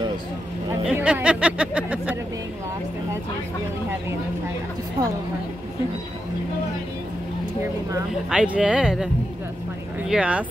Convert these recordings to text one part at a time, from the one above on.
does. I feel like instead of being lost, their heads are just really heavy and they're trying not to fall over. you hear me, Mom? I did. That's funny, right? Yes.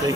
I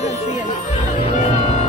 don't see it. Yeah.